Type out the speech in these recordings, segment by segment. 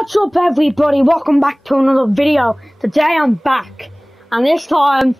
What's up everybody, welcome back to another video. Today I'm back, and this time,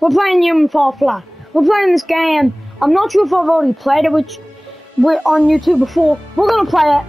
we're playing Human Fall Flat. We're playing this game, I'm not sure if I've already played it which, we're on YouTube before. We're gonna play it.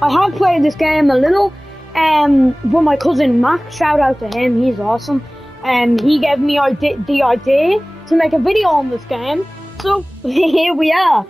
I have played this game a little, um, with my cousin Max, shout out to him, he's awesome. And um, he gave me the idea to make a video on this game. So, here we are.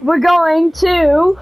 We're going to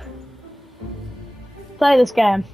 play this game.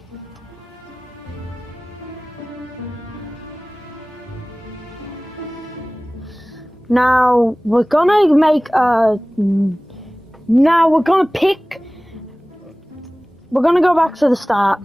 Now we're gonna make a. Now we're gonna pick. We're gonna go back to the start.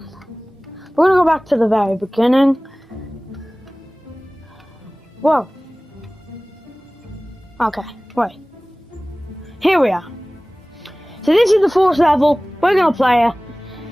We're gonna go back to the very beginning. Whoa. Okay, wait. Here we are. So this is the fourth level. We're gonna play it.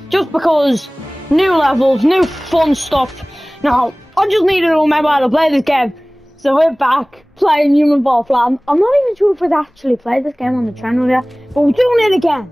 Just because new levels, new fun stuff. Now, I just needed to remember how to play this game. So we're back playing Human Fall Flat. I'm, I'm not even sure if we've actually played this game on the channel yet, but we're doing it again.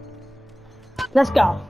Let's go.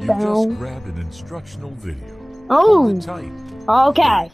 You just grabbed an instructional video. Oh. Okay.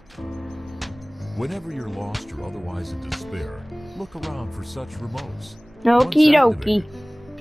Whenever you're lost or otherwise in despair, look around for such remotes. Okie dokie.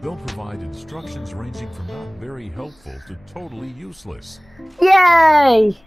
They'll provide instructions ranging from not very helpful to totally useless. Yay!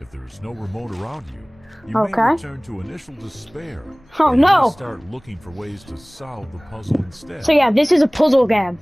If there's no remote around you, you okay. may return to initial despair. Oh no! Start looking for ways to solve the puzzle instead. So yeah, this is a puzzle game.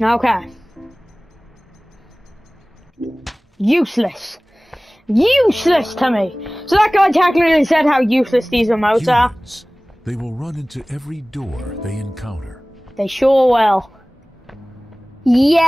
Okay. Useless. Useless to me. So that guy technically said how useless these remotes Humans. are. They will run into every door they encounter. They sure will. Yeah.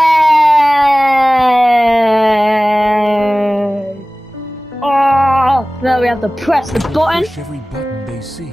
Oh, now we have to press the button. Push every button they see.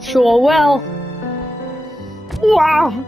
Sure will. Wow.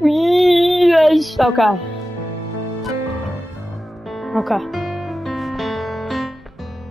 Yes. Okay. Okay.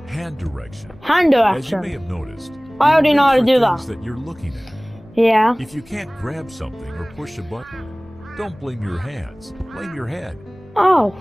Hand direction. Hand direction. As you may have noticed, I already know how to do that. that you're looking at. Yeah. If you can't grab something or push a button, don't blame your hands. Blame your head. Oh.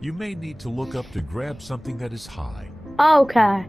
You may need to look up to grab something that is high. Okay.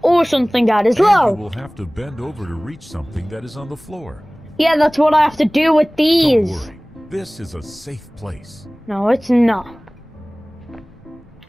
Or something that is and low. You will have to bend over to reach something that is on the floor. Yeah, that's what I have to do with these. Don't worry. This is a safe place. No, it's not.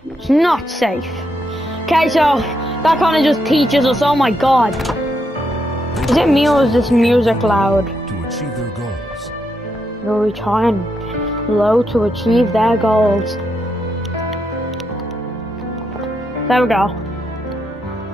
It's not safe. Okay, so that kind of just teaches us. Oh my god. Is it me or is this music loud? To achieve their goals. Very trying low to achieve their goals. There we go.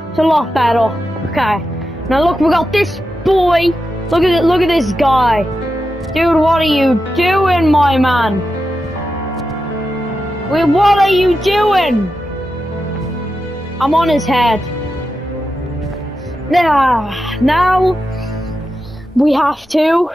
It's a lot better. Okay. Now look, we got this boy. Look at it. Look at this guy. Dude, what are you doing, my man? Wait, what are you doing? I'm on his head. Now, now we have to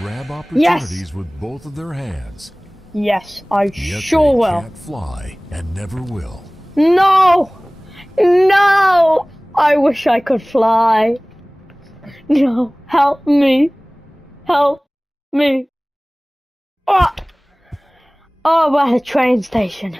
grab opportunities yes. with both of their hands. Yes, I Yet sure will. Can't fly and never will. No, no! I wish I could fly. No, help me, help me. Oh, oh, we're at a train station.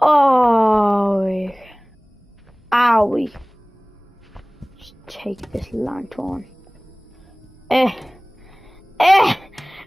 Oh, owie. Just take this lantern. Eh. Eh!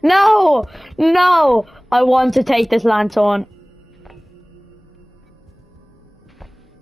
No! No! I want to take this lantern.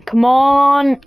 Come on!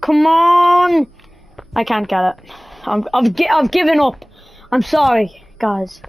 Come on! I can't get it. I'm, I've, gi I've given up. I'm sorry, guys.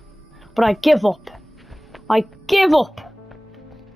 But I give up. I give up.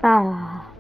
Ah.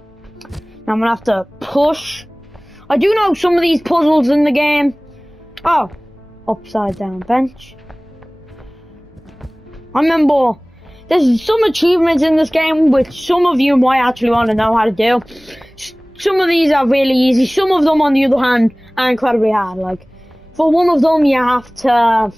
Now I'm gonna have to push. I do know some of these puzzles in the game. Oh. Upside down bench. I remember there's some achievements in this game which some of you might actually want to know how to do. Some of these are really easy. Some of them, on the other hand, are incredibly hard. Like, for one of them, you have to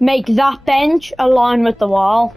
make that bench align with the wall.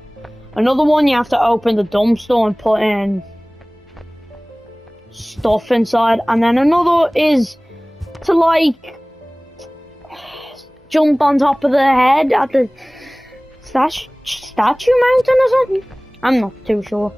Another one, you have to open the dumpster and put in stuff inside. And then another is to, like, jump on top of the head at the statue mountain or something? I'm not too sure.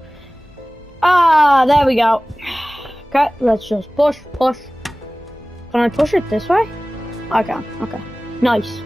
Ah, there we go. Okay, let's just push, push. Can I push it this way? I can, okay. Nice.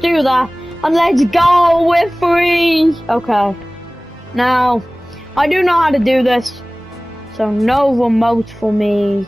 Do that. And let's go, we're free! Okay. Now, I do know how to do this. So no remote for me.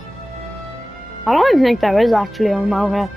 I don't even think there is actually a remote here.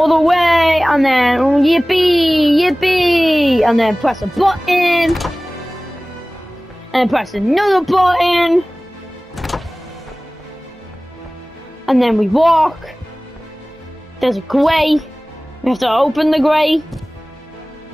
Other way, and then yippee, yippee, and then press a button, and press another button, and then we walk. There's a grey. We have to open the grey.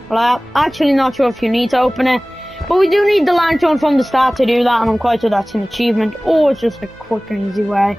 Well, I'm actually not sure if you need to open it. But we do need the lantern from the start to do that, and I'm quite sure that's an achievement, or it's just a quick and easy way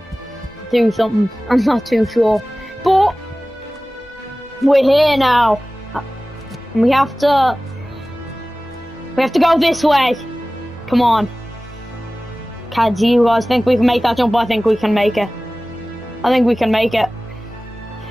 to do something. I'm not too sure. But we're here now. And we have to we have to go this way. Come on. Can do you guys think we can make that jump? I think we can make it. I think we can make it.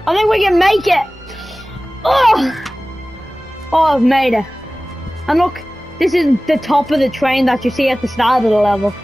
I think we can make it! Oh! Oh, I've made it. And look, this is the top of the train that you see at the start of the level.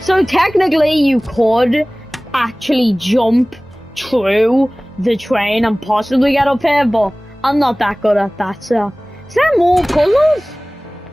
So technically you could actually jump through the train and possibly get up here, but I'm not that good at that, so. Is there more puzzles?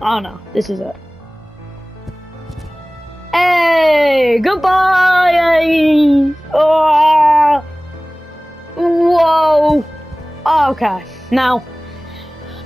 Oh no, this is it. Hey, goodbye! Ah. Oh, whoa! Okay, now,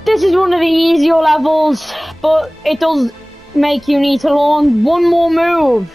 this is one of the easier levels, but it does make you need to learn one more move.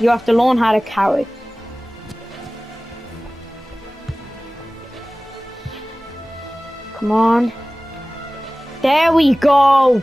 You have to learn how to carry. Come on. There we go.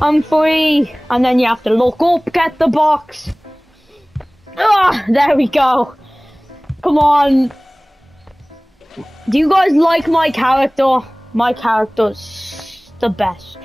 I'm free. And then you have to look up, get the box. Ah, there we go. Come on. Do you guys like my character? My character's the best.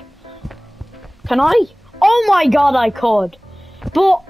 Can I? Oh my god, I could. But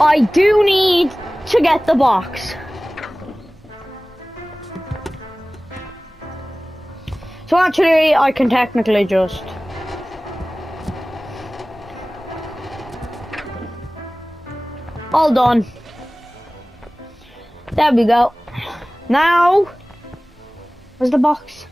I do need to get the box. So actually, I can technically just... All done. There we go. Now, where's the box?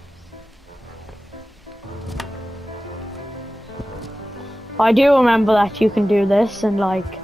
I do remember that you can do this and like,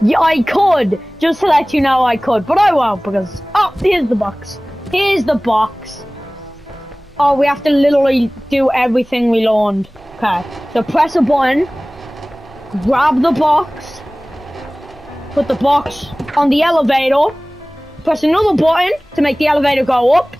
yeah, I could, just to let you know I could, but I won't because, oh, here's the box. Here's the box. Oh, we have to literally do everything we learned. Okay, so press a button, grab the box, put the box on the elevator, press another button to make the elevator go up,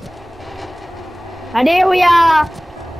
and here we are.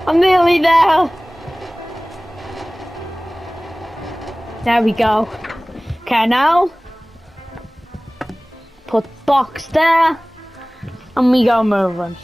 I'm nearly there. There we go. Okay, now put box there, and we go moving.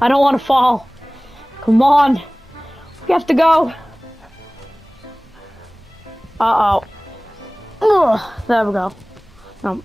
I don't want to fall. Come on. We have to go. Uh-oh. There we go. Um,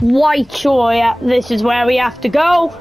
I'm quite sure yeah, this is where we have to go.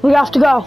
We have to go.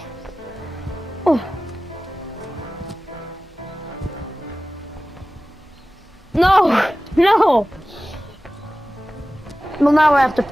Oh. No! No! Well, now I have to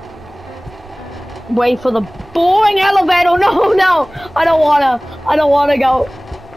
wait for the boring elevator. No, no, I don't wanna. I don't wanna go.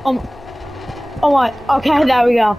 Um. Oh my. Okay, there we go.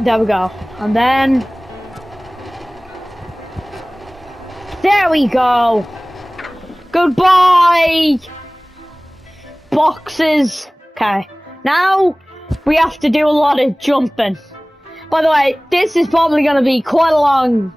There we go. And then. There we go. Goodbye. Boxes. Okay. Now we have to do a lot of jumping. By the way, this is probably going to be quite a long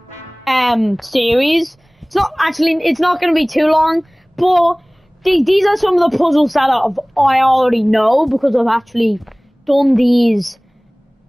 um, series. It's not actually, it's not going to be too long, but th these are some of the puzzles that I've, I already know because I've actually done these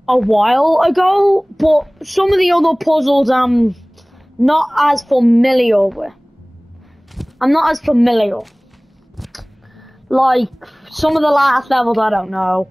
a while ago. But some of the other puzzles I'm not as familiar with. I'm not as familiar. Like, some of the last levels I don't know.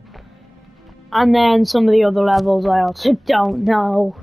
And then some of the other levels I also don't know.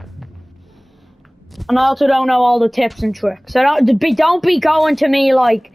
And I also don't know all the tips and tricks. So don't be, don't be going to me like,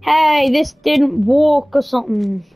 hey, this didn't work or something.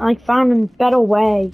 I found a better way.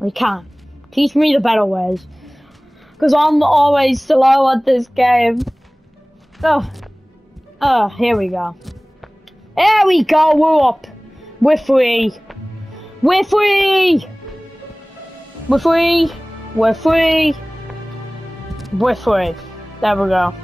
You can't. Teach me the better ways. Because I'm always slow at this game. Oh. Oh, here we go. There we go, we're up. We're free. We're free! We're free. We're free. We're free. There we go.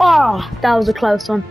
Oh, that was a close one.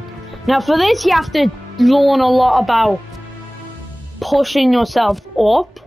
Now for this you have to learn a lot about pushing yourself up.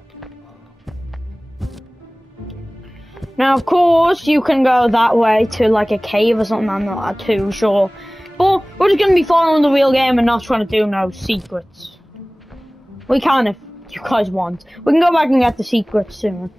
Now of course you can go that way to like a cave or something, I'm not too sure. But we're just gonna be following the real game and not trying to do no secrets. We can if you guys want. We can go back and get the secret soon.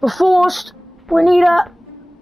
But first, we need to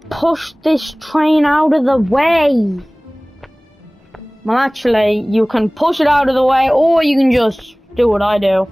push this train out of the way. Well, actually, you can push it out of the way, or you can just do what I do.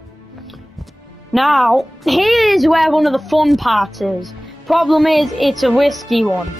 Now, here's where one of the fun parts is. Problem is, it's a risky one.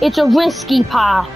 It's a risky path.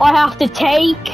I have to take,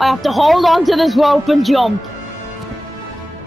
I have to hold on to this rope and jump.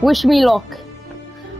Wish me luck.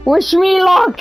Wish me luck!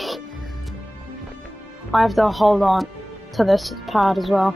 I have to hold on to this pad as well.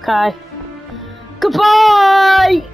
Okay. Goodbye!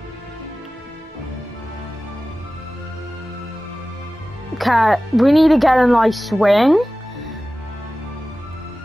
Okay, we need to get a nice swing.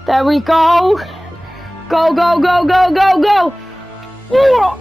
There we go. Go, go, go, go, go, go. Oh,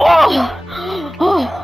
oh, oh.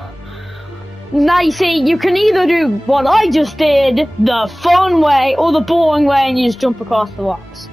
Nicey, you can either do what I just did, the fun way, or the boring way, and you just jump across the rocks.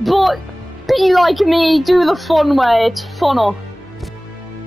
But be like me, do the fun way, it's funner.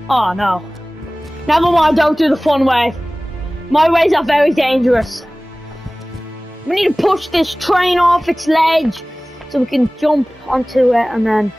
Oh no. Never mind, don't do the fun way. My ways are very dangerous. We need to push this train off its ledge so we can jump onto it and then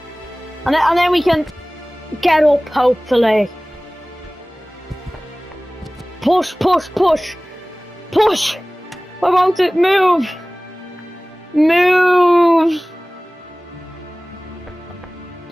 and then, and then we can get up hopefully. Push, push, push, push. I want it. Move, move.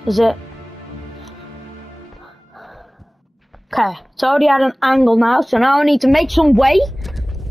Is it? Okay, it's already at an angle now, so now I need to make some way.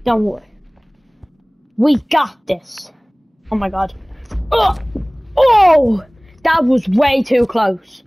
Don't worry. We got this. Oh my god. Oh! That was way too close.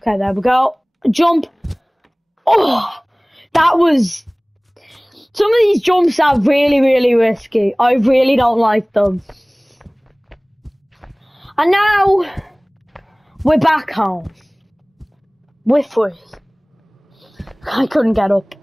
Okay, there we go. Jump. Oh! That was... Some of these jumps are really, really risky. I really don't like them. And now... We're back home. We're free. I couldn't get up.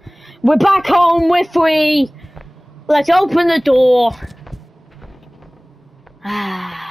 We're back home, we're free. Let's open the door. Ah.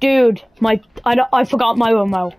Dude, my I, I forgot my remote.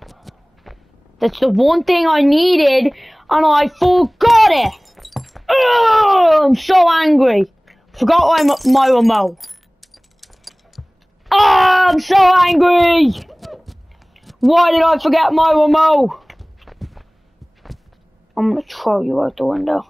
That's the one thing I needed, and I forgot it. Ugh, I'm so angry. Forgot my, my remote. Oh, I'm so angry! Why did I forget my remote? I'm gonna throw you out the window.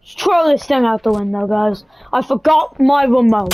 Just throw this thing out the window, guys. I forgot my remote.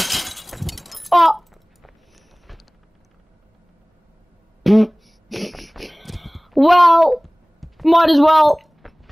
Oh! Well, might as well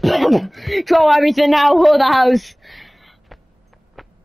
throw everything out of the house.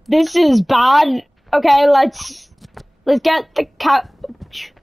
This is bad. Okay, let's Let's get the couch.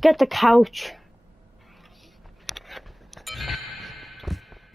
Get the couch.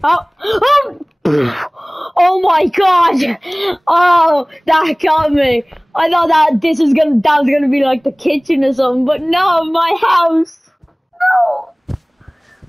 Oh, oh, oh my god! Oh, that got me. I thought that this was gonna, that was gonna be like the kitchen or something, but no, my house. No.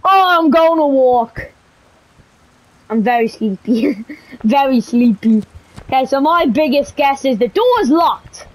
Oh, I'm going to walk. I'm very sleepy. very sleepy. Okay, so my biggest guess is the door is locked.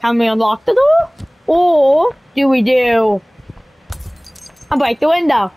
Can we unlock the door? Or do we do... I break the window.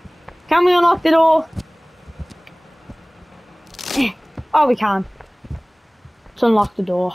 Can we unlock the door? oh, we can. Let's unlock the door.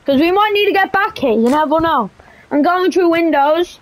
Because we might need to get back here, you never know. And going through windows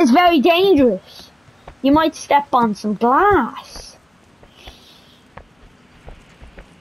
is very dangerous. You might step on some glass.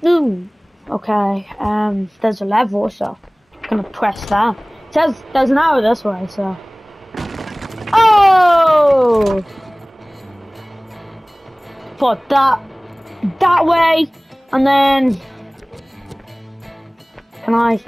Ooh, okay, um, there's a level, so I'm gonna press that. It says there's an arrow this way, so. Oh! Put that that way, and then can I?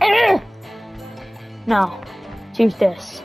Eh! No, choose this.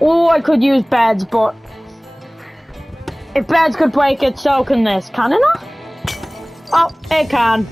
Oh, I could use beds, but if beds could break it, so can this. Can it not? Oh, it can.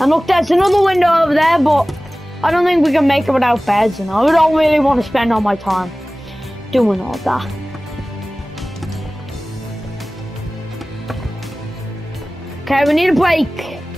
And look, there's another window over there, but I don't think we can make it without beds, you know. I don't really want to spend all my time doing all that. Okay, we need a break.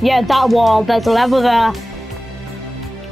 Yeah, that wall, there's a level there.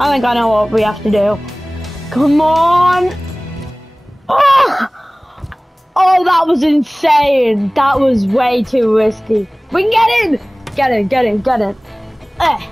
I think I know what we have to do. Come on! Oh! Oh, that was insane. That was way too risky. We can get in! Get in, get in, get in. Eh.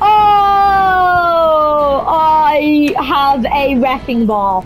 Oh! I have a wrecking ball.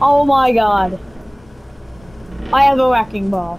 Oh my god. I have a wrecking ball.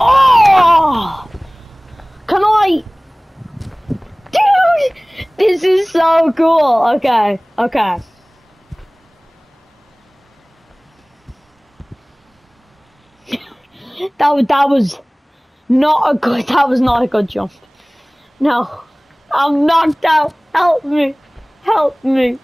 Oh! Can I? Dude! This is so cool. Okay, okay. that was that was not a good that was not a good jump. No. I'm knocked out. Help me. Help me.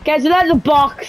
Okay, so there's a box.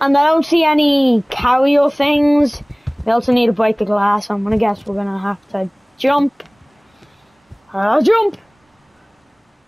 And I don't see any carrier things. We also need to break the glass. I'm gonna guess we're gonna have to jump. Uh, jump!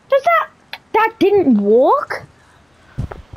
Does that... That didn't work?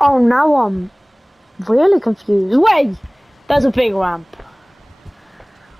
Oh, now I'm really confused. Wait! There's a big ramp.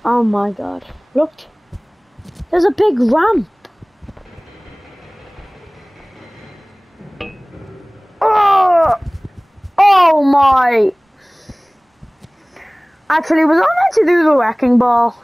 Oh my god. Look. There's a big ramp. Oh! Oh my! Actually, was I meant to do the wrecking ball?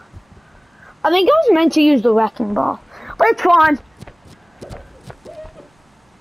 I think I was meant to use the wrecking ball. But it's fine.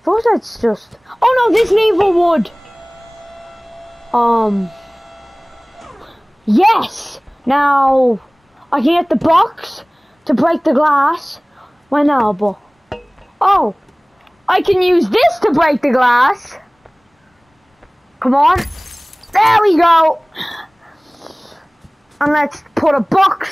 Thought that's just... Oh no, this lever would... Um... Yes! Now... I can get the box to break the glass. My elbow. Oh! I can use this to break the glass. Come on. There we go. And let's put a box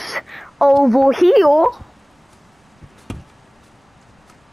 over here.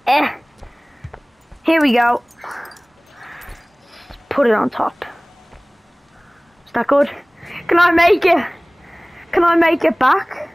Eh. Here we go. Put it on top. Is that good? Can I make it? Can I make it back?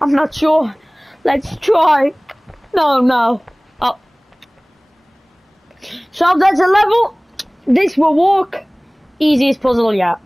I'm not sure. Let's try. No, no. Oh. So there's a level. This will work. Easiest puzzle yet.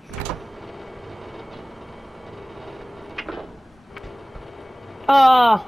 Uh,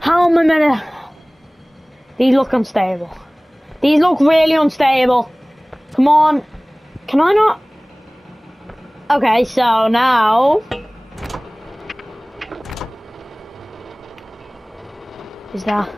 how am I gonna... These look unstable. These look really unstable. Come on. Can I not? Okay, so now... Is that...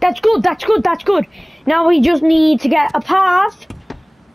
That's good, that's good, that's good. Now we just need to get a path,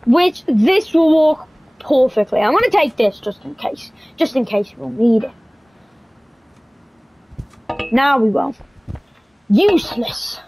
which this will walk perfectly. I'm gonna take this just in case. Just in case we'll need it. Now we will. Useless.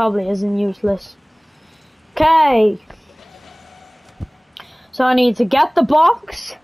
Probably isn't useless. Okay. So I need to get the box.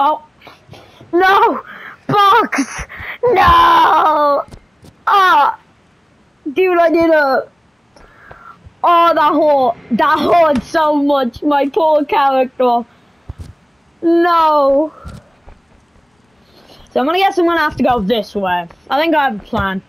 Oh. No! Box! No! Ah! Dude, I did a... Oh, that hurt. That hurt so much. My poor character. No. So I'm gonna guess I'm gonna have to go this way. I think I have a plan.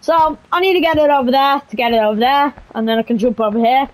So I need to get it over there to get it over there, and then I can jump over here,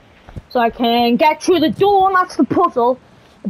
so I can get through the door. And that's the puzzle.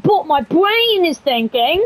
But my brain is thinking.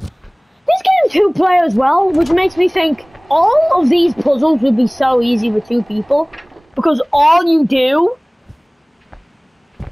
This game's two player as well, which makes me think all of these puzzles would be so easy with two people. Because all you do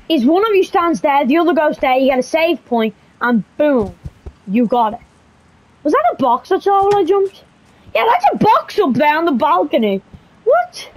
is one of you stands there, the other goes there, you get a save point, and boom, you got it. Was that a box that's all I jumped? Yeah, that's a box up there on the balcony. What?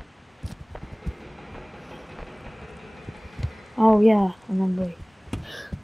Oh yeah, I remember.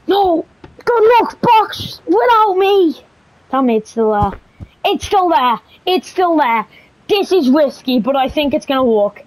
No! Good luck, box! Without me! Tell me it's still there. It's still there! It's still there! This is risky, but I think it's gonna work.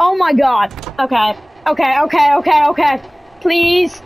Oh my god. Okay. Okay, okay, okay, okay. Please.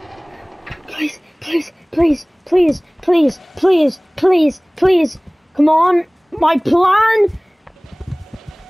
Please, please, please, please, please, please, please, please. Come on. My plan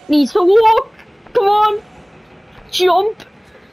needs to work. Come on. Jump.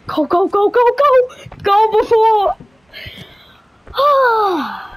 Go, go, go, go, go. Go before.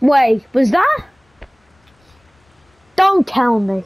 Wait, was that? Don't tell me.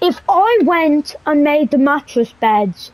If I went and made the mattress beds,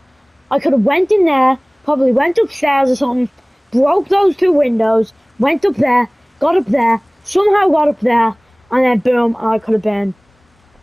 I could have went in there, probably went upstairs or something, broke those two windows, went up there, got up there, somehow got up there, and then boom, I could have been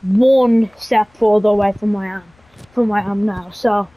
one step further away from where I am, from where I am now. So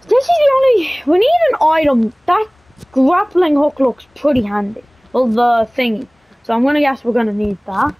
this is the only we need an item. That grappling hook looks pretty handy. Well, the thingy. So I'm gonna guess we're gonna need that.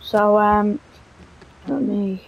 So um, let me.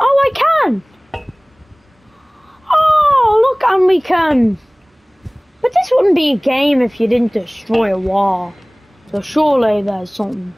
Oh, I can. And we can. But this wouldn't be a game if you didn't destroy a wall. So surely there's something.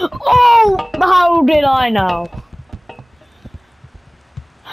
Oh, how did I know?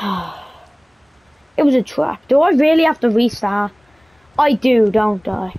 it was a trap. Do I really have to restart? I do, don't I?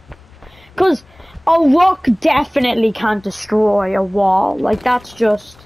Because a rock definitely can't destroy a wall. Like, that's just...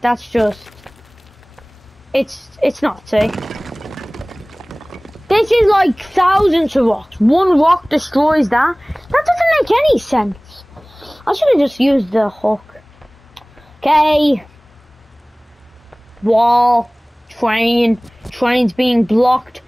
That's just... It's, it's not, see? This is like thousands of rocks. One rock destroys that. That doesn't make any sense. I should have just used the hook. Okay. Wall. Train. Train's being blocked.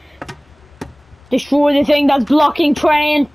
Destroy the thing that's blocking train.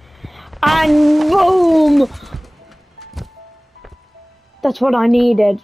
And boom! That's what I needed.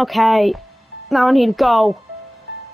Okay. Now I need to go.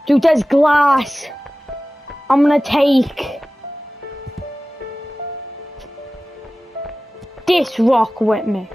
Dude, there's glass. I'm gonna take this rock with me.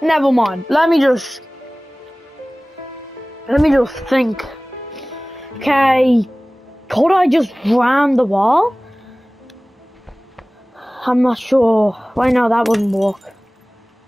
Never mind. Let me just let me just think. Okay, could I just ram the wall? I'm not sure. Right now that wouldn't work.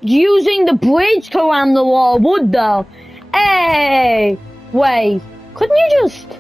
Using the bridge to ram the wall would though. Hey! Wait, couldn't you just...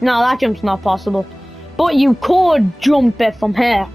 No, that jump's not possible. But you could jump it from here.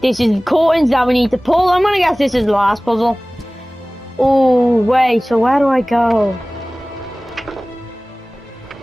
This is the curtains that we need to pull. I'm gonna guess this is the last puzzle. Oh, wait, so where do I go?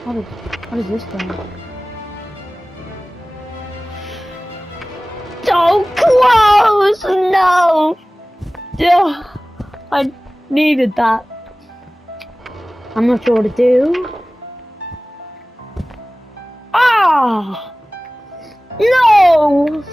What is, what is this thing? So close! No! Yeah, I needed that. I'm not sure what to do. Ah! No!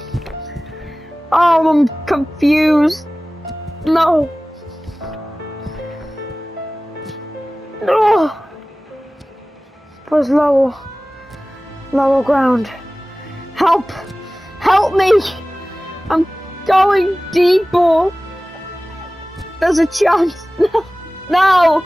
Oh, I'm confused. No. No. Was lower, lower ground. Help! Help me! I'm going deeper. There's a chance. No!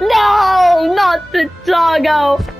No! Not the doggo!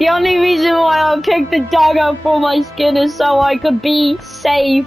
The only reason why I picked the doggo for my skin is so I could be safe.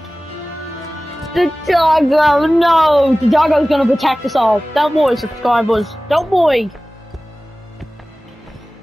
The doggo, oh no! The doggo's gonna protect us all. Don't worry, subscribers. Don't worry.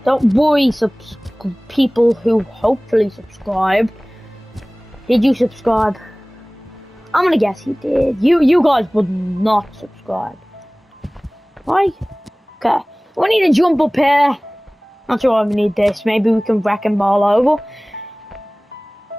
Don't worry, subs people who hopefully subscribe. Did you subscribe? I'm gonna guess you did. You you guys would not subscribe. Why? Okay. We need to jump up here. Not sure why we need this. Maybe we can wrecking ball over.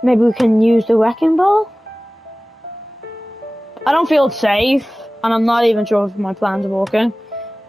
Maybe we can use the wrecking ball. I don't feel safe, and I'm not even sure if my plans are working.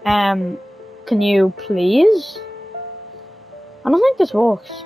Um, can you please? I don't think this works.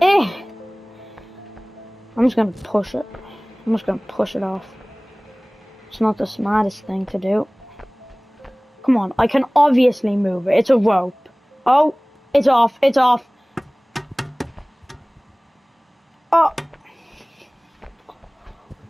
Eh. I'm just gonna push it. I'm just gonna push it off. It's not the smartest thing to do. Come on, I can obviously move it. It's a rope. Oh, it's off. It's off. Oh.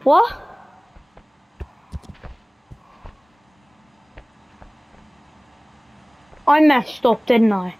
What? I messed up, didn't I?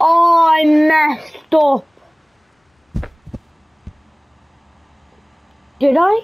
Oh, I messed up. Did I?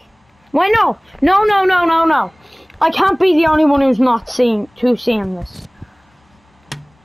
Wait, no. No, no, no, no, no. I can't be the only one who's not seeing, who's seeing this.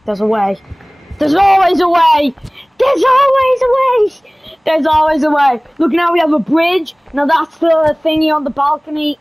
There's a way. There's always a way. There's always a way. There's always a way. Look, now we have a bridge. Now that's the thingy on the balcony.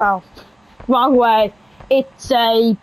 Oh, wrong way. It's a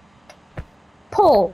pull.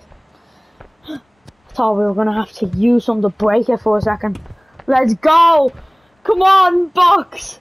I thought we were gonna have to use something to break it for a second. Let's go. Come on, Box!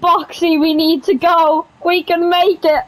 Boxy, we need to go! We can make it!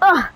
Ah.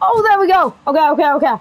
Oh, there we go! Okay, okay, okay.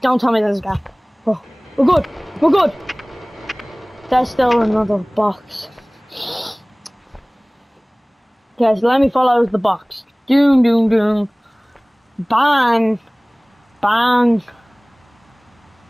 Don't tell me there's a gap. Oh, we're good! We're good! There's still another box. Okay, so let me follow the box. Doom, doom, doom. Bang! Bang!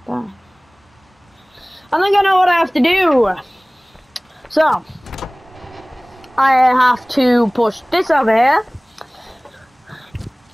Bang. I think I know what I have to do. So, I have to push this over here.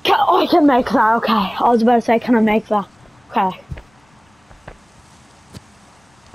Can, oh, I can make that, okay. I was about to say, can I make that? Okay.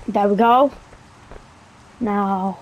There we go. Now.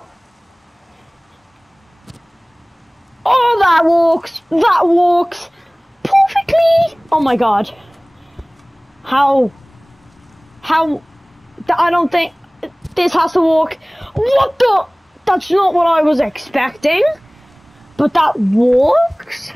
Oh, that works! That works! Perfectly! Oh my god. How? How? I don't think this has to work. What the? That's not what I was expecting. But that works.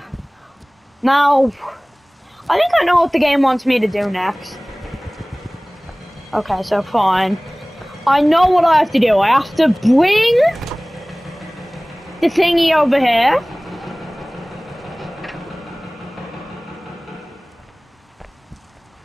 Now, I think I know what the game wants me to do next. Okay, so fine. I know what I have to do. I have to bring the thingy over here.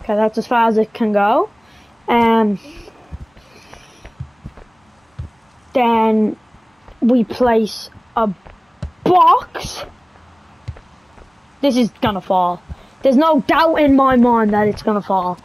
Okay, that's as far as it can go. Um, then we place a box. This is gonna fall. There's no doubt in my mind that it's gonna fall.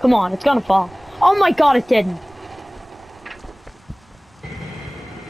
Come on, it's gonna fall. Oh my god, it didn't.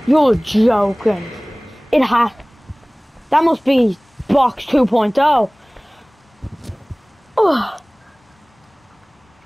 You're joking. It had. That must be box 2.0. Oh.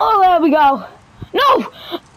Oh, there we go. No!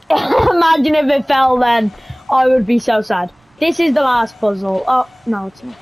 Imagine if it fell then. I would be so sad. This is the last puzzle. Oh, no, it's not.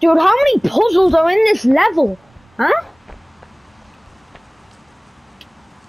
Dude, how many puzzles are in this level? Huh?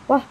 What?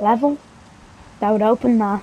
Level? That would open that.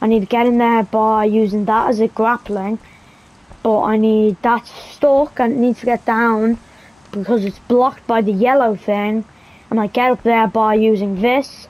I need to get in there by using that as a grappling. But I need, that stuck and it needs to get down because it's blocked by the yellow thing. And I get up there by using this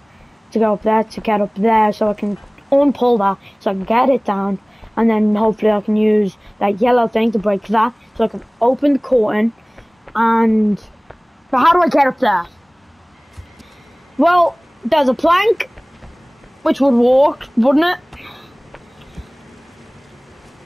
to go up there to get up there so I can unpull that so I can get it down and then hopefully I can use that yellow thing to break that so I can open the curtain and but how do I get up there? Well, there's a plank which would work, wouldn't it?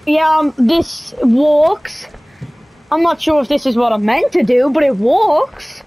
Yeah, um, this walks. I'm not sure if this is what I'm meant to do, but it walks.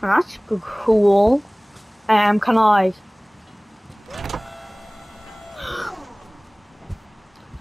That's cool. Um, can I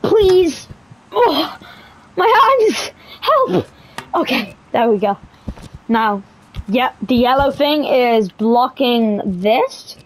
Please! Oh, my hands! Help! Okay, there we go. Now, yep, the yellow thing is blocking this.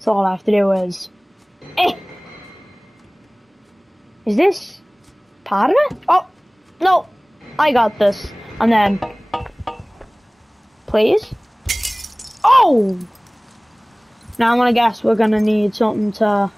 So all I have to do is... Eh! Is this part of it? Oh, no! I got this. And then... Please? Oh! Now I'm gonna guess we're gonna need something to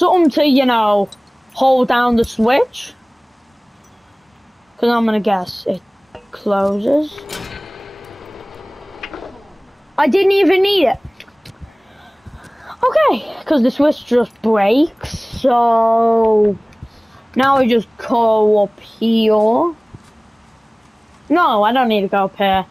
something to, you know, hold down the switch. Because I'm going to guess it closes. I didn't even need it. Okay, because the switch just breaks. So now I just go up here. No, I don't need to go up here.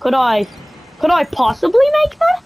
Could I? Could I possibly make that?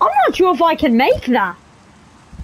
I'm not sure if I can make that.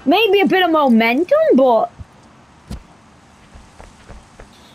Maybe a bit of momentum, but...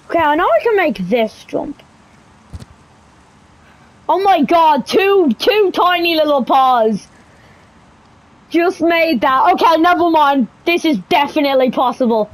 Okay, I know I can make this jump. Oh my god, two, two tiny little paws. Just made that. Okay, never mind. This is definitely possible.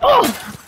Oh!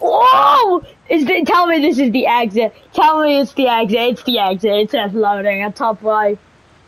Whoa! Is the, tell me this is the exit. Tell me it's the exit. It's the exit. It says loading at top right.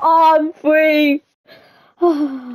Oh, I'm free. Oh.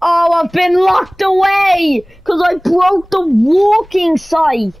Oh, I've been locked away because I broke the walking site.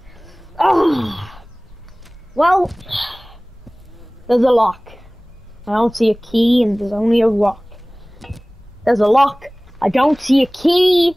Oh. Well, there's a lock. I don't see a key and there's only a rock. There's a lock. I don't see a key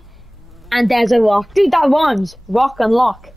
and there's a lock. Dude, that rhymes. Rock and lock.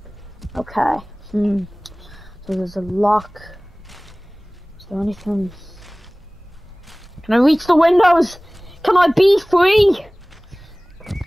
Okay. Hmm. So there's a lock. Is there anything? Can I reach the windows? Can I be free?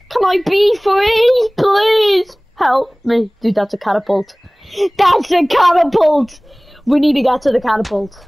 Can I be free? Please help me. Dude, that's a catapult. That's a catapult! We need to get to the catapult.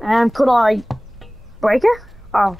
And um, could I break it? Oh,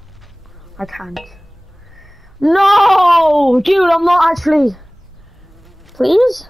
I can't. No! Dude, I'm not actually... Please?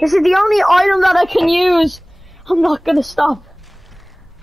This is the only item that I can use. I'm not gonna stop.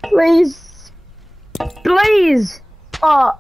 Please. Please. Oh,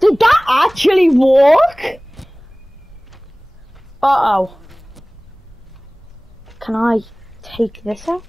did that actually work? Uh-oh. Can I take this out?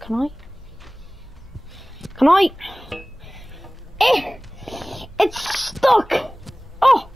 Can I? Can I? Eh! It's stuck! Oh!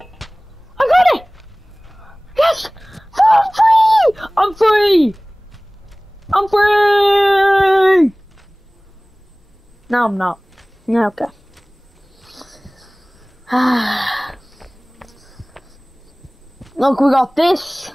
I got it! Yes! I'm free! I'm free! I'm free! No, I'm not. No, okay. Look, we got this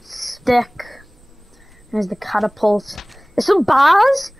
stick. There's the catapult. There's some bars,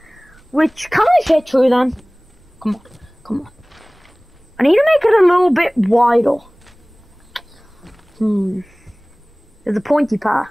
which can I fit through them? Come on, come on. I need to make it a little bit wider. Hmm. There's a pointy part.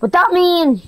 But that means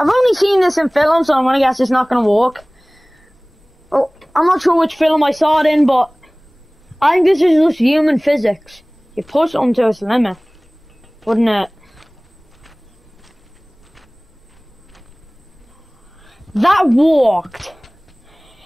I've only seen this in film, so I'm gonna guess it's not gonna work. I'm not sure which film I saw it in, but I think this is just human physics. You push them to its limit, wouldn't it? That walked.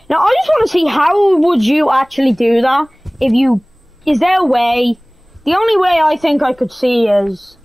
Now I just want to see how would you actually do that if you, is there a way, the only way I think I could see is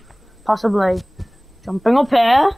possibly jumping up here.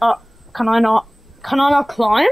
Uh, can I not, can I not climb?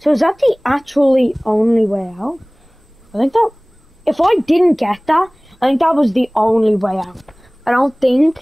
So is that the actually only way out? I think that, if I didn't get that, I think that was the only way out. I don't think,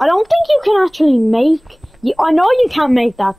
I don't think you can actually make, you, I know you can't make that,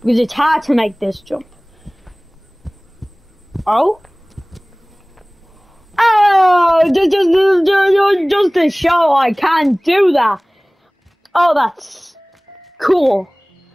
because it's hard to make this jump. Oh? Oh, just, just, just, to show I can't do that. Oh, that's cool.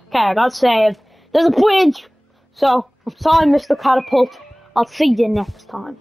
Okay, I got saved. There's a bridge. So, I'm sorry, Mr. Catapult. I'll see you next time.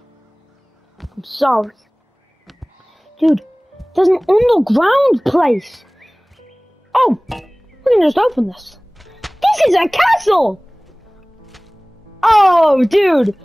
I'm sorry. Dude, there's an underground place. Oh, we can just open this. This is a castle! Oh, dude.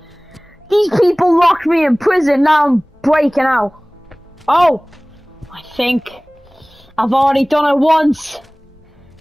These people locked me in prison. Now I'm breaking out. Oh, I think I've already done it once.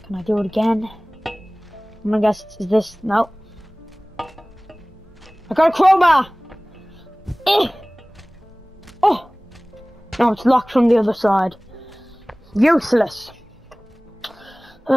Can I do it again? I'm gonna guess, is this, no. I got a crowbar! Eh. Oh! No, it's locked from the other side. Useless.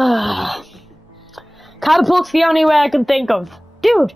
Catapult's the only way I can think of. Dude!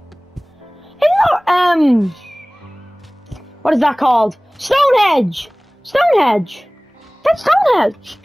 Isn't um... What is that called? Stonehenge! Stonehenge! That's Stonehenge!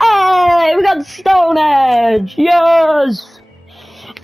Hey, we got Stonehenge! Yes!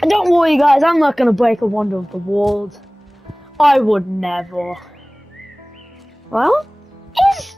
And don't worry guys, I'm not gonna break a wonder of the world. I would never. Well, is...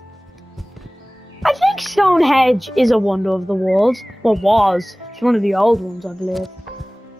I think Stonehenge is a wonder of the world. Well, was. It's one of the old ones, I believe.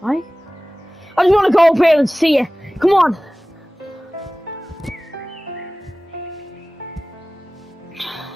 Right? I just want to go up here and see it. Come on.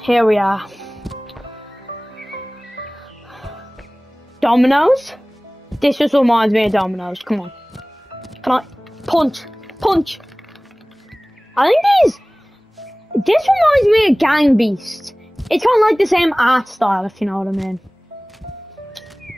Here we are. Dominoes? this just reminds me of dominoes. Come on. Can I punch? Punch. I think these. This reminds me of Gang Beast. It's kind of like the same art style, if you know what I mean.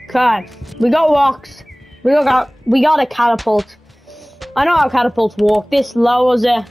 Okay, we got rocks. We got we got a catapult. I know how catapults work. This lowers it.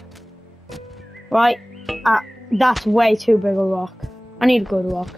Right? Uh, that's way too big a rock. I need a good rock.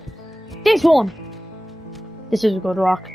This one. This is a good rock.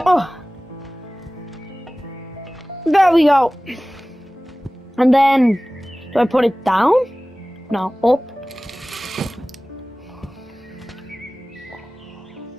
Oh. There we go. And then, do I put it down? No, up.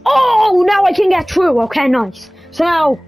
Oh, now I can get through. Okay, nice. So now,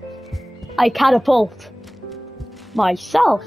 I catapult myself.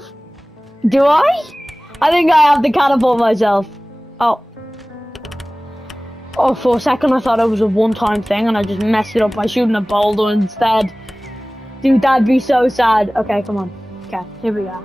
Do I? I think I have to catapult myself. Oh. Oh, for a second I thought it was a one-time thing and I just messed it up by shooting a boulder instead. Dude, that'd be so sad. Okay, come on. Okay, here we go.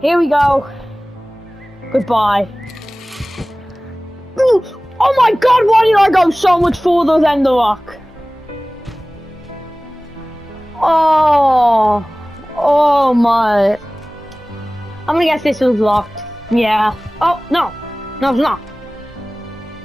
Here we go. Goodbye. Oh my god, why did I go so much further than the rock? Oh. Oh my. I'm gonna guess this was locked. Yeah. Oh, no. No, it's not.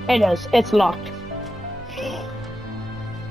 It is. It's locked.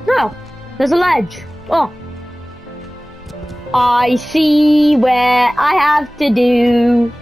No. There's a ledge. Oh. I see where I have to do.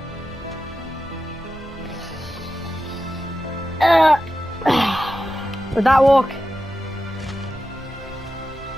Uh, that work?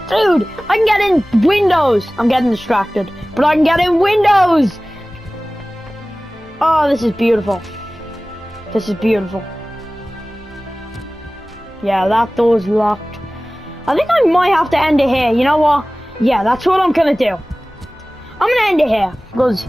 Dude, I can get in windows. I'm getting distracted, but I can get in windows. Oh, this is beautiful. This is beautiful. Yeah, that door's locked. I think I might have to end it here. You know what? Yeah, that's what I'm gonna do. I'm gonna end it here because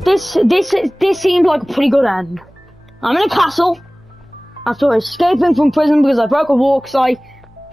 this this this seems like a pretty good end. I'm in a castle after escaping from prison because I broke a walk site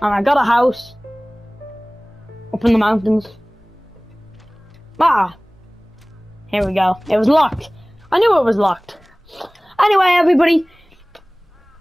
and I got a house up in the mountains. Ah, here we go. It was locked. I knew it was locked. Anyway, everybody,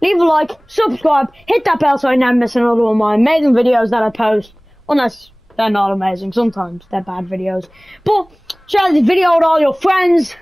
leave a like, subscribe, hit that bell so you never miss another one of my amazing videos that I post. Unless they're not amazing. Sometimes they're bad videos. But share this video with all your friends.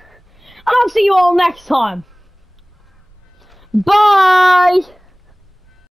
And I'll see you all next time. Bye!